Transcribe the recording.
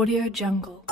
Audio Jungle.